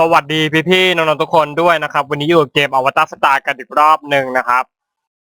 สวัสดีพี่ๆน้องๆทุกคนด้วยนะครับ วันนี้อยู่กับเกมอวตารสตาร์กันอีกรอบหนึ่งนะครับ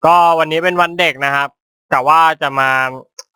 ก็วันนี้เป็นวันเด็กนะครับกะว่าจะมา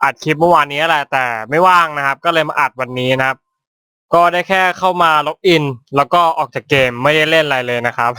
อัดคลิปเมื่อวานนี้แหละแต่ไม่ว่างนะครับ ก็เลยมาอัดวันนี้นะครับ ก็ได้แค่เข้ามาล็อกอิน แล้วก็ออกจากเกมไม่ได้เล่นอะไรเลยนะครับ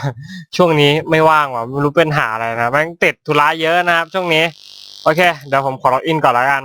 ช่วงนี้ไม่ว่างว่ะไม่รู้เป็นหาอะไรนะแม่งติดธุระเยอะนะครับ ช่วงนี้โอเค เดี๋ยวผมขอล็อกอินก่อนแล้วกัน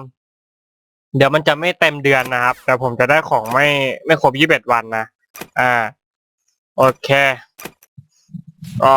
เดี๋ยวมันจะไม่เต็มเดือนนะครับ แต่ผมจะได้ของไม่ไม่ครบยี่สิบเอ็ดวันนะอ่า โอเคก็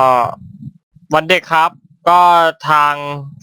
วันเด็กครับ ก็ทาง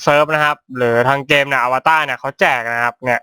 เซิร์ฟนะครับ หรือทางเกมเนี่ยอวตารเนี่ยเขาแจกนะครับ เนี่ย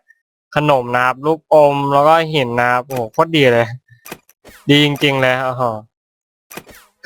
ขนมนะครับ ลูกอมแล้วก็หินนะครับโอ้โหโคตรดีเลย ดีจริงๆเลยโอ้โห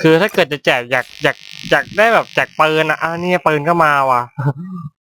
คือถ้าเกิดจะแจกอยากอยากอยากได้แบบแจกปืนอะอ่านี่ปืนก็มาว่ะ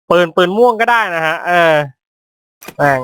ปืนปืนม่วงก็ได้นะฮะ เออแม่ง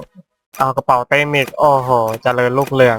เอากระเป๋าเต็มอีกโอ้โหเจริญลูกเรือง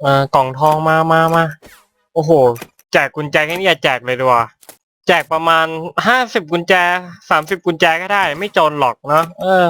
เออกล่องทองมามามาโอ้โห แจกกุญแจแค่นี้อย่าแจกเลยดีกว่าแจกประมาณห้าสิบกุญแจสามสิบกุญแจก็ได้ ไม่จนหรอกเนาะเออ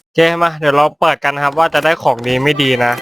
โอเคมาเดี๋ยวเราเปิดกันครับ ว่าจะได้ของดีไม่ดีนะ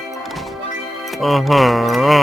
อือหื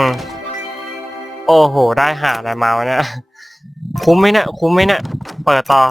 อ โอ้โห ได้หาอะไรมาวะเนี่ย คุ้มไหมเนี่ย คุ้มไหมเนี่ย เปิดต่อ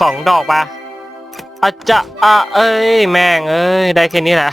สองดอกปะอาจจะอะเอ้ย แม่งเอ้ย ได้แค่นี้แหละ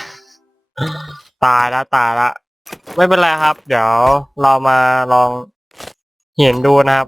ตายละตายละ ไม่เป็นไรครับ เดี๋ยวเรามาลองเห็นดูนะครับ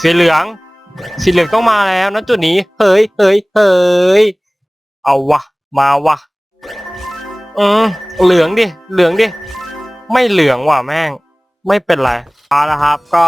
สีเหลือง สีเหลืองต้องมาแล้วนะจุดนี้ เฮ้ยเฮ้ยเฮ้ยเอาวะ มาวะอืมเหลืองดิ เหลืองดิ ไม่เหลืองว่ะแม่ง ไม่เป็นไรเอาละครับ ก็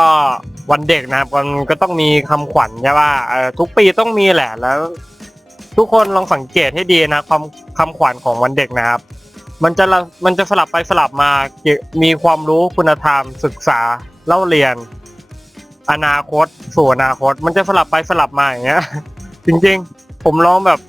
วันเด็กนะครับมันก็ต้องมีคำขวัญใช่ป่ะเออทุกปีต้องมีแหละแล้ว ทุกคนลองสังเกตให้ดีนะคำคำขวัญของวันเด็กนะครับ มันจะละมันจะสลับไปสลับมาเกี่ยวมีความรู้คุณธรรม ศึกษาเล่าเรียน อนาคต สู่อนาคต มันจะสลับไปสลับมาอย่างเงี้ย จริงๆ ผมลองแบบ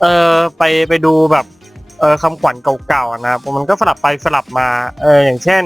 เออไปไปดูแบบเออคำขวัญเก่าๆนะครับมันก็สลับไปสลับมาเอออย่างเช่น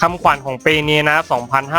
คำขวัญของปีนี้นะ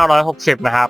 2560 นะครับ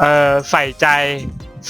เออใส่ใจ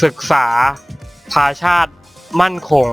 ศึกษาพาชาติมั่นคง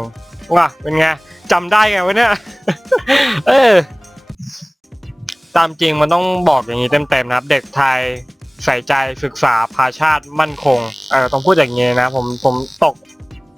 ว่ะเป็นไง จำได้ไงวะเนี่ย เออ ตามจริงมันต้องบอกอย่างนี้เต็มๆนะครับ เด็กไทยใส่ใจศึกษาพาชาติมั่นคง เออต้องพูดอย่างนี้นะ ผมผมตก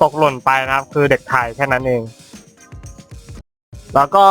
ตกหล่นไปนะครับ คือเด็กไทยแค่นั้นเอง แล้วก็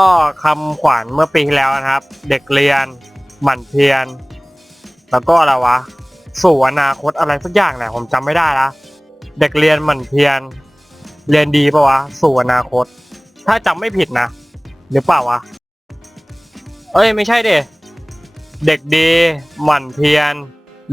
คำขวัญเมื่อปีที่แล้วนะครับ เด็กเรียน หมั่นเพียร แล้วก็อะไรวะ สู่อนาคตอะไรสักอย่างแหละผมจำไม่ได้ละ เด็กเรียนหมั่นเพียร เรียนดีปะวะ สู่อนาคต ถ้าจำไม่ผิดนะหรือเปล่าวะ เอ้ยไม่ใช่เด็เด็กดี หมั่นเพียร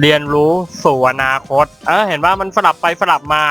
เรียนรู้สู่อนาคต เออเห็นว่ามันสลับไปสลับมา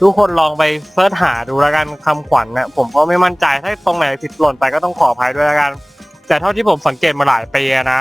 ทุกคนลองไปเสิร์ชหาดูแล้วกันคำขวัญนะผมก็ไม่มั่นใจถ้าตรงไหนผิดหล่นไปก็ต้องขออภัยด้วยแล้วกัน แต่เท่าที่ผมสังเกตมาหลายปีอะนะ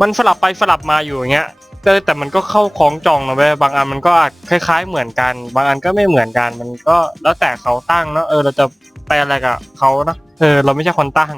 มันสลับไปสลับมาอยู่อย่างเงี้ยแต่แต่มันก็เข้าคล้องจองนะเว้ยบางอันมันก็คล้าย ๆ เหมือนกัน บางอันก็ไม่เหมือนกัน มันก็แล้วแต่เขาตั้งเนาะเออเราจะ ไปอะไรกับเขาเนาะเออ เราไม่ใช่คนตั้ง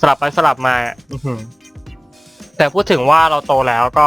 สลับไปสลับมาอะอื้อหือแต่พูดถึงว่าเราโตแล้วก็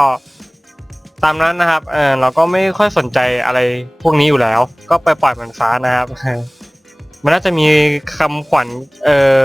ตามนั้นนะครับ เออเราก็ไม่ค่อยสนใจอะไรพวกนี้อยู่แล้ว ก็ไปปล่อยมันฟ้านะครับ มันน่าจะมีคำขวัญ เออ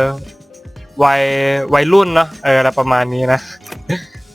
วัยวัยรุ่นเนาะ เอออะไรประมาณนี้นะ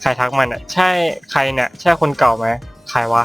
ใครทักมันอะ ใช่ใครเนี่ย ใช่คนเก่าไหม ใครวะ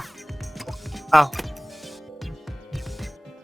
อ้าว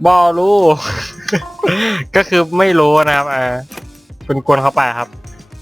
บอรู้ ก็คือไม่รู้นะครับเออคุณกวนเข้าไปครับ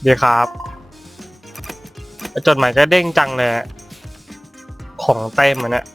ดีครับ จดหมายก็เด้งจังเลยของเต็มอันเนี้ย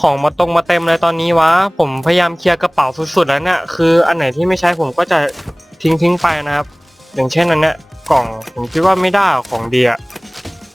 ของมาตรงมาเต็มเลยตอนนี้วะ ผมพยายามเคลียร์กระเป๋าสุดๆแล้วเนี่ยคืออันไหนที่ไม่ใช้ผมก็จะทิ้งทิ้งๆไปนะครับ อย่างเช่นอันเนี้ยกล่องผมคิดว่าไม่ได้ของดีอะ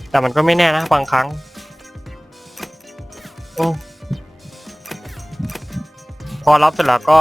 แต่มันก็ไม่แน่นะบางครั้งอ พอรับเสร็จแล้วก็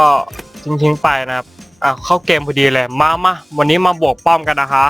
ทิ้งทิ้งๆไปนะครับอะเข้าเกมพอดีเลย มามาวันนี้มาบวกป้อมกันนะคะ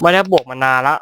ไม่ได้บวกมานานละ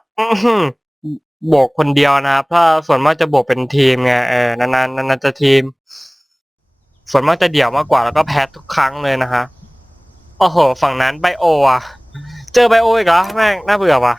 บวกคนเดียวนะครับถ้าส่วนมากจะบวกเป็นทีมไงเออนานๆนานๆจะทีม ส่วนมากจะเดี่ยวมากกว่าแล้วก็แพ้ทุกครั้งเลยนะคะโอ้โห ฝั่งนั้นไบโออะ เจอไบโออีกเหรอแม่งน่าเบื่อว่ะ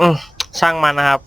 อืมช่างมันนะครับ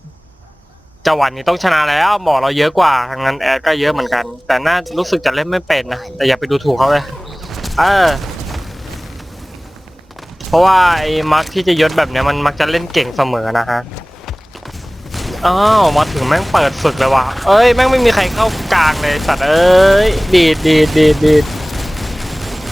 จังหวะนี้ต้องชนะแล้วหมอเราเยอะกว่าทางนั้นแอดก็เยอะเหมือนกัน แต่น่ารู้สึกจะเล่นไม่เป็นนะแต่อย่าไปดูถูกเขาเลยเออเพราะว่าไอ้มักที่จะยศแบบเนี้ยมันมักจะเล่นเก่งเสมอนะฮะอ้าวมาถึงแม่งเปิดศึกเลยว่ะเอ้ยแม่งไม่มีใครเข้ากลางเลยสัตว์เอ้ยดีดดีดดีดดีด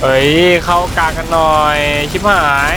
เอ้ยเข้ากลางกันหน่อย ชิบหาย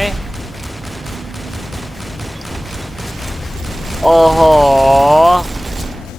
โอ้โห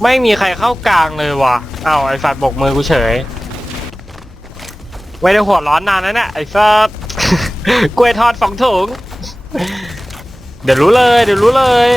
ไม่มีใครเข้ากลางเลยว่ะอ้าไอ้สัตว์บกมือกูเฉย ไม่ได้หัวร้อนนานแล้วเนี่ยไอ้สัตว์ กล้วยทอดสองถุง เดี๋ยวรู้เลย เดี๋ยวรู้เลย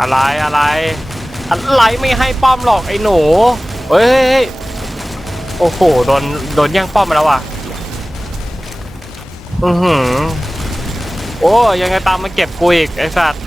อะไรอะไร อะไรไม่ให้ป้อมหรอกไอ้หนูเฮ้ยเฮ้ยเฮ้ยโอ้โห โดน โดนแย่งป้อมมาแล้วว่ะ อือหือ โอ้ยังไงตามมาเก็บกูอีกไอ้สัตว์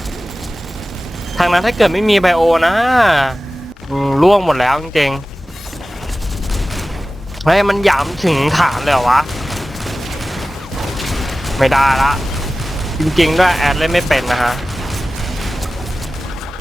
ทางนั้นถ้าเกิดไม่มีไบโอนะอืมล่วงหมดแล้วจริงๆเฮ้ยมันหยามถึงฐานเลยเหรอวะ ไม่ได้ละ จริงๆด้วยแอดเล่นไม่เป็นนะฮะ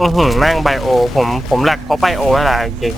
อือหือแม่งไบโอ ผมผมแหลกเพราะไบโอนั่นแหละจริง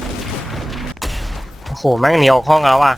โอ้โหแม่งหนีออกห้องแล้วอะ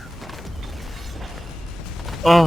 อืม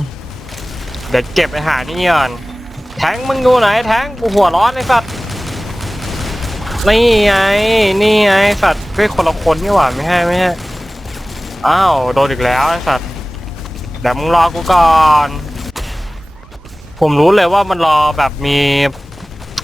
เดี๋ยวเก็บไปหานี่ก่อนแทงมึงดูไหนแทงกูหัวร้อนไอ้สัตว์ นี่ไง นี่ไงสัตว์เป็นคนละคนนี่หว่าไม่ใช่ไม่ใช่อ้าวโดนอีกแล้วไอ้สัตว์เดี๋ยวมึงรอกูก่อน ผมรู้เลยว่ามันรอแบบมี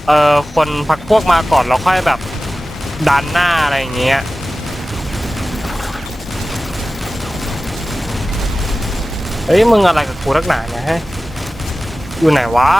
เอ่อคนพักพวกมาก่อนแล้วค่อยแบบดันหน้าอะไรอย่างเงี้ยเฮ้ยมึงอะไรกับกูรักหนาเนี่ยฮะอยู่ไหนวะ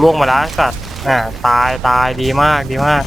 ล่วงมาแล้วสัตว์อ่าตายตายดีมากดีมาก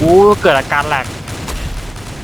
อู้เกิดอาการแหลก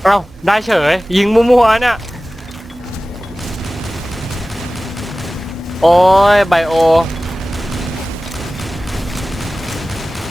เอ้าได้เฉย ยิงมัวๆเนี่ย โอ้ยไบโอ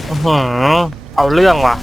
อื้อหือเอาเรื่องว่ะ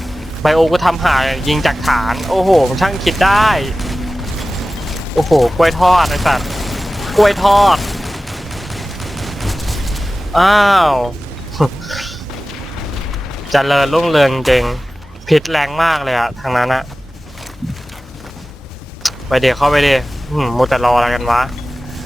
ไบโอก็ทำหายยิงจากฐาน โอ้โหช่างคิดได้ โอ้โห กล้วยทอดไอ้สัตว์กล้วยทอด อ้าวเจริญรุ่งเรืองจริง ผิดแรงมากเลยอะทางนั้นอะไปเดี๋ยวเข้าไปเดิอืมมัวแต่รออะไรกันวะ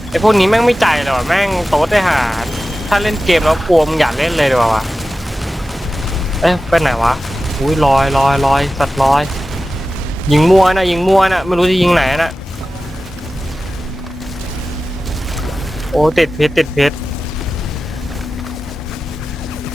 ไอพวกนี้แม่งไม่ใจเลยว่ะแม่งโต๊ดได้หาถ้าเล่นเกมแล้วกลัวมึงอยากเล่นเลยดีกว่าวะเอ๊ะไปไหนวะอุ้ยลอยลอยลอยสัตว์ลอย ยิงมัวนะยิงมัวนะไม่รู้จะยิงไหนนะโอ้ติดเพิษติดเพิษ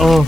อืม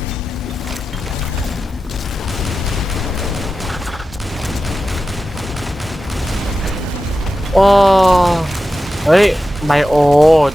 โอ้เฮ้ยไบโอ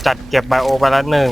จัดเก็บไบโอไปแล้วหนึ่ง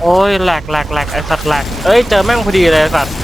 โอ้ยแหลกแหลกแหลกไอสัตว์แหลกเอ้ย เจอแม่งพอดีเลยสัตว์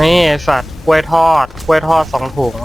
นี่สัตว์กล้วยทอดกล้วยทอดสองถุง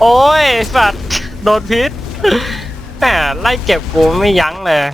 โอ้ยสัตว์โดนพิษแหมไล่เก็บกูไม่ยั้งเลย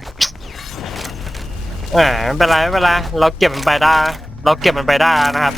แหมไม่เป็นไรไม่เป็นไรเราเก็บมันไปได้ เราเก็บมันไปได้นะครับ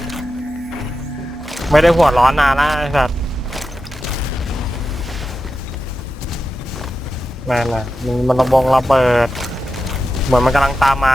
ไม่ได้หัวร้อนนานนะไอ้สัตว์นั่นแหละมันมันระบงระเบิด เหมือนมันกำลังตามมา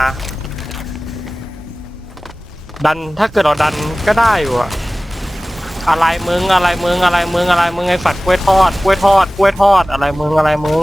ดันถ้าเกิดเราดันก็ได้อยู่อะอะไรมึงอะไรมึงอะไรมึงอะไรมึงไอ้สัตว์กล้วยทอดกล้วยทอดกล้วยทอดอะไรมึงอะไรมึง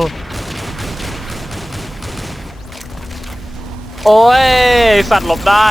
โอ้ยสัตว์หลบได้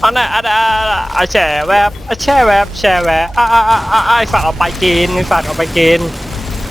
เอาหนอะอะอะอะแฉแวบอะแช่แวบแช่แวบอะอะอะอะไอสัตว์เอาไปกินไอสัตว์เอาไปกิน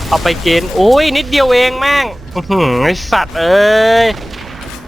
เอาไปกินอุ้ยนิดเดียวเองแม่งอื้อหือไอสัตว์เอ้ย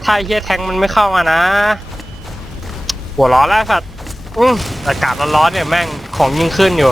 ถ้าเฮียแทงมันไม่เข้ามานะ หัวร้อนแล้วสัตว์อืมอากาศร้อนๆเนี่ยแม่งของยิงขึ้นอยู่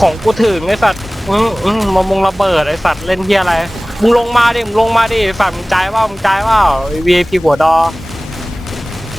ของกูถึงไอ้สัตว์อืมอืมมามงระเบิดไอ้สัตว์เล่นเฮียอะไรมึงลงมาดิมึงลงมาดิฝั่งมึงใจว่ามึงใจว่า VIP หัวดอ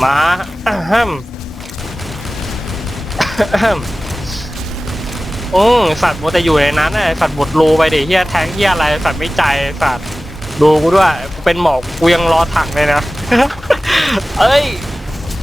มาอะฮัม อืมสัตว์มัวแต่อยู่ในนั้นน่ะไอสัตว์บดรูไปดิเฮียแทงเฮียอะไรสัตว์ไม่ใจสัตว์ดูกูด้วยกูเป็นหมอกกูยังรอถังเลยนะ เอ้ย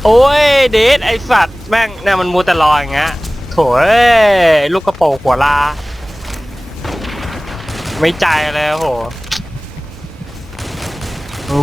โอ้ยเดทไอสัตว์แม่งเนี่ยมันมูแต่รออย่างเงี้ยโถเอ้ยลูกกระโปรงหัวลา ไม่ใจเลยโห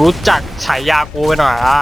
รู้จักฉายากูไปหน่อยละ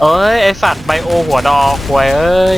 เอ้ยไอสัตว์ไบโอหัวดอควยเอ้ย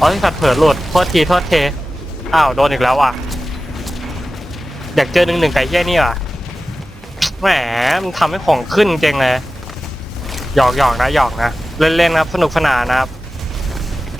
อ๋อสัตว์เผลอหลุดโทษทีโทษทีอ้าวโดนอีกแล้วว่ะอยากเจอหนึ่งหนึ่งไก่เหี้ยนี่ว่ะแหมมันทำให้ของขึ้นจริงเลยหยอกหยอกนะหยอกนะเล่นๆนะครับสนุกสนานนะครับ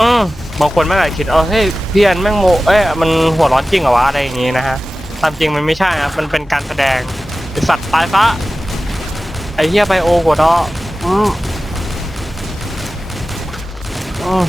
อืมบางคนไม่งอาจคิดเออเฮ้ยพี่อันแม่งโมเอ้ยมันหัวร้อนจริงเหรอวะอะไรอย่างงี้นะฮะตามจริงมันไม่ใช่ครับมันเป็นการแสดงสัตว์ตายซะไอเหี้ยไบโอหัวเราะอืมอืม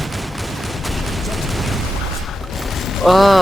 เออ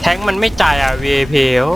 แทงค์มันไม่จ่ายอะ VAP โอ้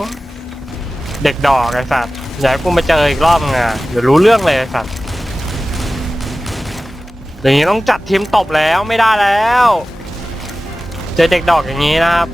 เด็กดอกไอ้สัตว์อยากให้กูมาเจออีกรอบนึงอะเดี๋ยวรู้เรื่องเลยไอ้สัตว์อย่างนี้ต้องจัดทีมตบแล้วไม่ได้แล้ว เจอเด็กดอกอย่างนี้นะครับ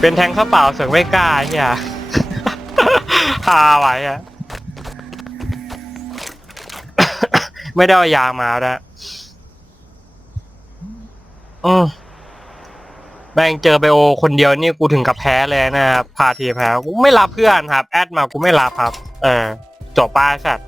เป็นแทงข้าวเปล่าเสือกไม่กล้าเฮีย ฮาไว้อะไม่ได้เอายามาแล้ว อืมแม่งเจอไบโอคนเดียวนี่กูถึงกับแพ้เลยนะครับพาทีแพ้กูไม่รับเพื่อนครับ แอดมากูไม่รับครับ เออจบป้าสัตว์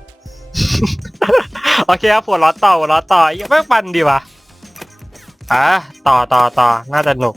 โอเคครับปวดล้อต่อปวดล้อต่อยังไม่ฟันดีวะอะต่อต่อต่อน่าจะหนุก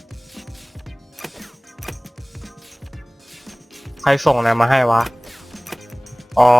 ใครส่งอะไรมาให้วะ อ๋อ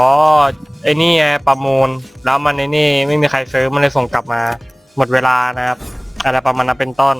ไอ้นี่ไงประมูล แล้วมันไอ้นี่ไม่มีใครซื้อมันเลยส่งกลับมา หมดเวลานะครับ อะไรประมาณนั้นเป็นต้น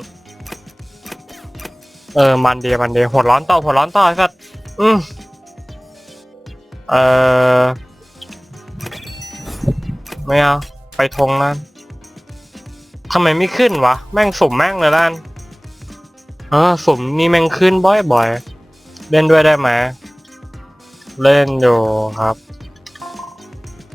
เออมันเดียมันเดียหัวร้อนต่อหัวร้อนต่อไอ้สัสอืมเออไม่เอาไปทงนั่นทำไมไม่ขึ้นวะ แม่งสุ่มแม่งเลยล้านเออสุ่มนี่แม่งขึ้นบ่อยๆ เล่นด้วยได้ไหมเล่นอยู่ครับ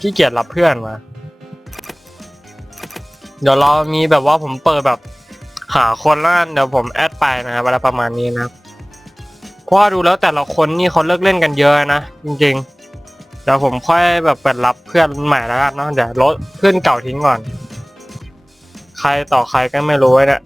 ขี้เกียจรับเพื่อนมา เดี๋ยวเรามีแบบว่าผมเปิดแบบหาคนแล้วกันเดี๋ยวผมแอดไปนะครับอะไรประมาณนี้นะครับเพราะว่าดูแล้วแต่ละคนนี่เขาเลิกเล่นกันเยอะนะจริงๆเดี๋ยวผมค่อยแบบเปิดรับเพื่อนใหม่แล้วกันเนาะเดี๋ยวลดเพื่อนเก่าทิ้งก่อน ใครต่อใครก็ไม่รู้เนี่ย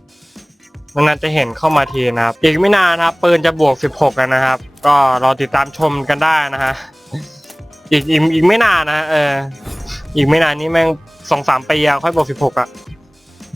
นานๆจะเห็นเข้ามาทีนะครับ อีกไม่นานนะครับปืนจะบวก 16กันนะครับ ก็รอติดตามชมกันได้นะฮะอีกอีกอีกไม่นานนะเออ อีกไม่นานนี้แม่งสองสามปีอะค่อยบวก16อะ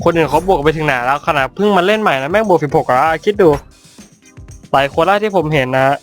คนอื่นเขาบวกไปถึงไหนแล้วขนาดเพิ่งมาเล่นใหม่นะแม่งบวกสิบหกอะคิดดู หลายคนแรกที่ผมเห็นนะ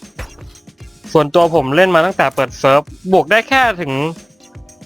ส่วนตัวผมเล่นมาตั้งแต่เปิดเซิร์ฟบวกได้แค่ถึง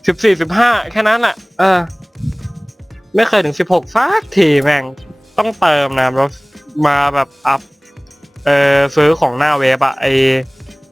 สิบสี่สิบห้าแค่นั้นแหละเออ ไม่เคยถึงสิบหกสักทีแม่งต้องเติมนะแล้วมาแบบอัพเออซื้อของหน้าเว็บอะไอ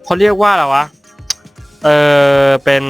เขาเรียกว่าอะไรวะเออเป็น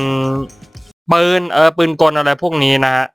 ปืนเออปืนกลอะไรพวกนี้นะฮะ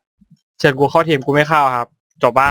เชิญกูเข้าทีมกูไม่เข้าครับ จบปะ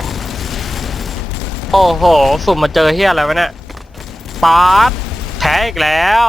โอ้โห สุ่มมาเจอเฮียอะไรวะเนี่ยปาร์ตแพ้อีกแล้ว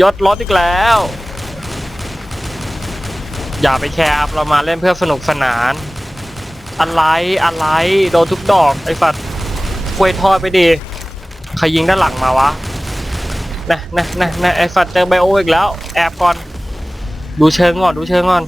ยศลดอีกแล้ว อย่าไปแคร์ครับเรามาเล่นเพื่อสนุกสนาน อะไรอะไรโดนทุกดอก ไอ้สัตว์ควยทอดไปดีใครยิงด้านหลังมาวะนะนะนะนะไอ้สัตว์เจอไบโออีกแล้ว แอบก่อน ดูเชิงก่อน ดูเชิงก่อน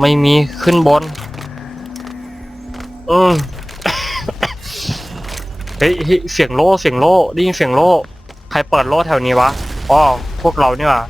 ไม่มีขึ้นบน อืม เฮ้ยเฮ้ยเสียงโล่เสียงโล่ได้ยินเสียงโล่ใครเปิดโล่แถวนี้วะอ๋อพวกเรานี่หว่า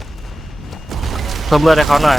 เพิ่มเลือดให้เขาหน่อย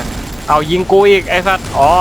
เอายิงกูอีกไอ้สัตว์อ๋อ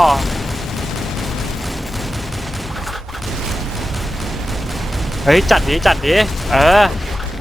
เฮ้ยจัดดีจัดดีเออ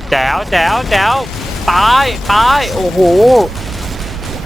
แจ๋วแจ๋วแจ๋วตายตายโอ้โห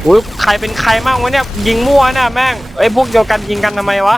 อุ้ยใครเป็นใครมั่งวะเนี่ยยิงมั่วเนี่ยแม่งไอ้พวกเดียวกันยิงกันทำไมวะ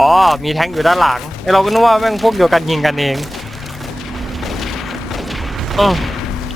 อ๋อมีแทงอยู่ด้านหลังไอ้เราก็นึกว่าแม่งพวกเดียวกันยิงกันเอง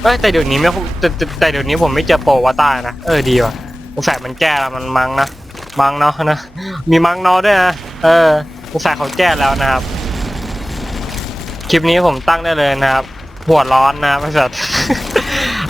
เอ้แต่เดี๋ยวนี้ไม่แต่แต่เดี๋ยวนี้ผมไม่เจอโปรวาต้านะเออดีว่ะสงสัยมันแก้แล้วมันมังนะมังเนาะนะมีมังเนาะด้วยนะเออสงสัยเขาแก้แล้วนะครับคลิปนี้ผมตั้งได้เลยนะครับ หัวร้อนนะครับไอ้สัส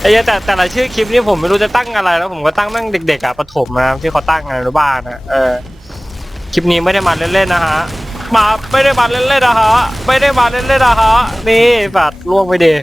ไอ้แต่แต่ละชื่อคลิปนี่ผมไม่รู้จะตั้งอะไรแล้วผมก็ตั้งแม่งเด็กๆอะประถมนะที่เขาตั้งกันอนุบาลนะเออคลิปนี้ไม่ได้มาเล่นๆนะฮะมาไม่ได้มาเล่นๆนะฮะไม่ได้มาเล่นๆนะฮะนี่ฝัดล่วงไปเดี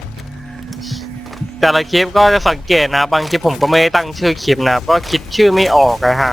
แต่ละคลิปก็จะสังเกตนะ บางคลิปผมก็ไม่ได้ตั้งชื่อคลิปนะก็คิดชื่อไม่ออกนะฮะ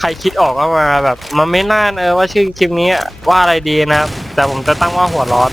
ใครคิดออกก็มาแบบมันไม่น่าเออว่าชื่อคลิปนี้ว่าอะไรดีนะแต่ผมจะตั้งว่าหัวร้อน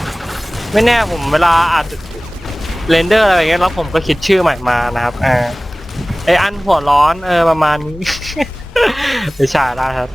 ไม่แน่ผมเวลาอาจจะ เรนเดอร์อะไรเงี้ยแล้วผมก็คิดชื่อใหม่มานะครับเออไออันหัวร้อนเออประมาณนี้ ไม่ใช่ล้ครับ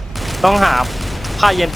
ต้องหาผ้าเย็น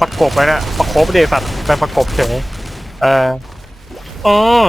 ประกบไปนะประคบเดสัตว์ไปประกบเฉยเอออืม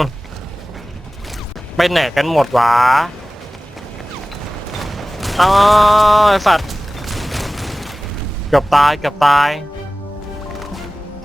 ไปไหนกันหมดวะอ๋อไอสัตว์เกือบตายเกือบตาย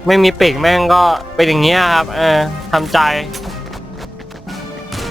ไม่มีปีกแม่งก็เป็นอย่างเงี้ยครับ เออทำใจ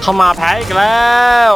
เข้ามาแพ้อีกแล้ว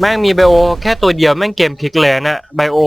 แม่งมีไบโอ แค่ตัวเดียวแม่งเกมพลิกเลยนะไบโอ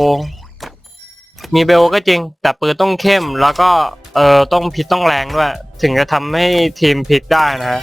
มีไบโอก็จริง แต่ปืนต้องเข้มแล้วก็เออต้องพิษต้องแรงด้วย ถึงจะทำให้ทีมพลิกได้นะฮะ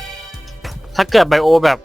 ถ้าเกิดไบโอแบบ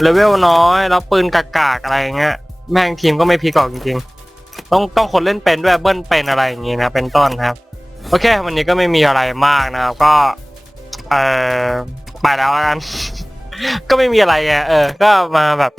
เลเวลน้อยแล้วปืนกากๆอะไรเงี้ยแม่งทีมก็ไม่พลิกออกจริงๆ ต้องต้องคนเล่นเป็นด้วยเบิ้ลเป็นอะไรอย่างงี้นะเป็นต้นครับ โอเค วันนี้ก็ไม่มีอะไรมากนะครับก็ เออไปแล้วกัน ก็ไม่มีอะไรไงเออ ก็มาแบบ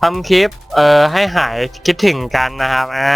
ทำคลิป เออให้หายคิดถึงกันนะครับอ่า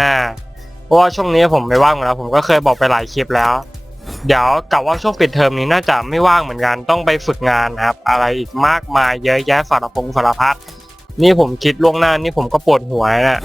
เพราะว่าช่วงนี้ผมไม่ว่างแล้ว ผมก็เคยบอกไปหลายคลิปแล้ว เดี๋ยวกะว่าช่วงปิดเทอมนี้น่าจะไม่ว่างเหมือนกันต้องไปฝึกงานนะครับ อะไรอีกมากมายเยอะแยะสารพงสารพัดนี่ผมคิดล่วงหน้านี่ผมก็ปวดหัวนะ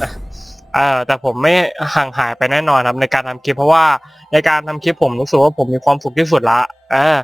เออแต่ผมไม่ห่างหายไปแน่นอนครับในการทำคลิปเพราะว่าในการทำคลิปผมรู้สึกว่าผมมีความสุขที่สุดละ เออ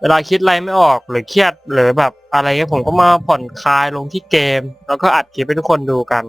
เวลาคิดอะไรไม่ออกหรือเครียดหรือแบบอะไรเงี้ยผมก็มาผ่อนคลายลงที่เกม แล้วก็อัดคลิปให้ทุกคนดูกัน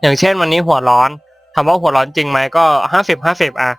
อย่างเช่นวันนี้หัวร้อนถามว่าหัวร้อนจริงไหมก็ห้าสิบห้าสิบอะ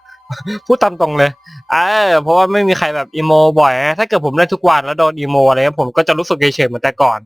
พูดตามตรงเลยเออเพราะว่าไม่มีใครแบบอีโมบ่อย ถ้าเกิดผมเล่นทุกวันแล้วโดนอีโมอะไรเงี้ยผมก็จะรู้สึกเฉยๆเหมือนแต่ก่อน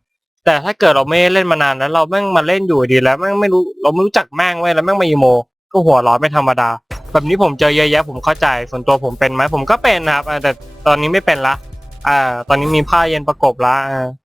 แต่ถ้าเกิดเราไม่เล่นมานานแล้วเราแม่งมาเล่นอยู่ดีแล้วแม่งไม่รู้เราไม่รู้จักแม่งเว้แล้วแม่งมาอีโม ก็หัวร้อนไม่ธรรมดา แบบนี้ผมเจอเยอะแยะผมเข้าใจส่วนตัวผมเป็นไหมผมก็เป็นนะครับแต่ตอนนี้ไม่เป็นละอ่า ตอนนี้มีผ้าเย็นประกบละ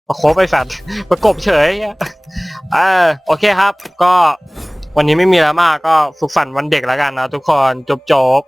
ประคบไปสัตว์ประกบเฉยอ่าโอเคครับ ก็วันนี้ไม่มีแล้วมากก็สุขสันต์วันเด็กแล้วกันนะทุกคนจบจบ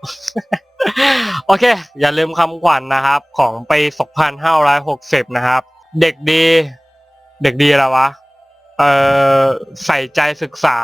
ๆโอเค อย่าลืมคำขวัญนะครับ ของไปี2560 นะครับ เด็กดี เด็กดีแล้ววะ เอ่อ ใส่ใจศึกษา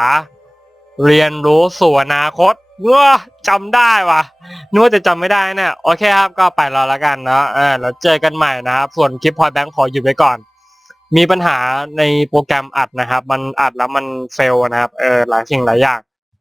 เรียนรู้สู่อนาคต ว้าจำได้วะนึกว่าจะจำไม่ได้เนี่ยโอเคครับก็ไปรอแล้วกันเนาะเออแล้วเจอกันใหม่นะครับส่วนคลิปพอยแบงค์ขอหยุดไว้ก่อน มีปัญหาในโปรแกรมอัดนะครับ มันอัดแล้วมันเฟลนะครับเออหลายสิ่งหลายอย่าง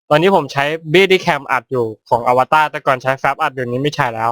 ตอนนี้ผมใช้ b d c a m อัดอยู่ของอวตารแต่ก่อนใช้แฟบอัดอยู่นี้ไม่ใช่แล้ว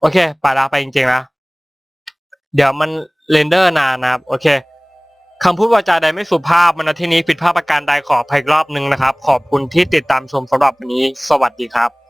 โอเค ไปล้วไปจริงๆนะ เดี๋ยวมันเรนเดอร์นานนะครับ โอเค คำพูดวาจาใดไม่สุภาพมันที่นี้ผิดพลาดประการใดขออภัยอีกรอบหนึ่งนะครับ ขอบคุณที่ติดตามชมสำหรับวันนี้ สวัสดีครับ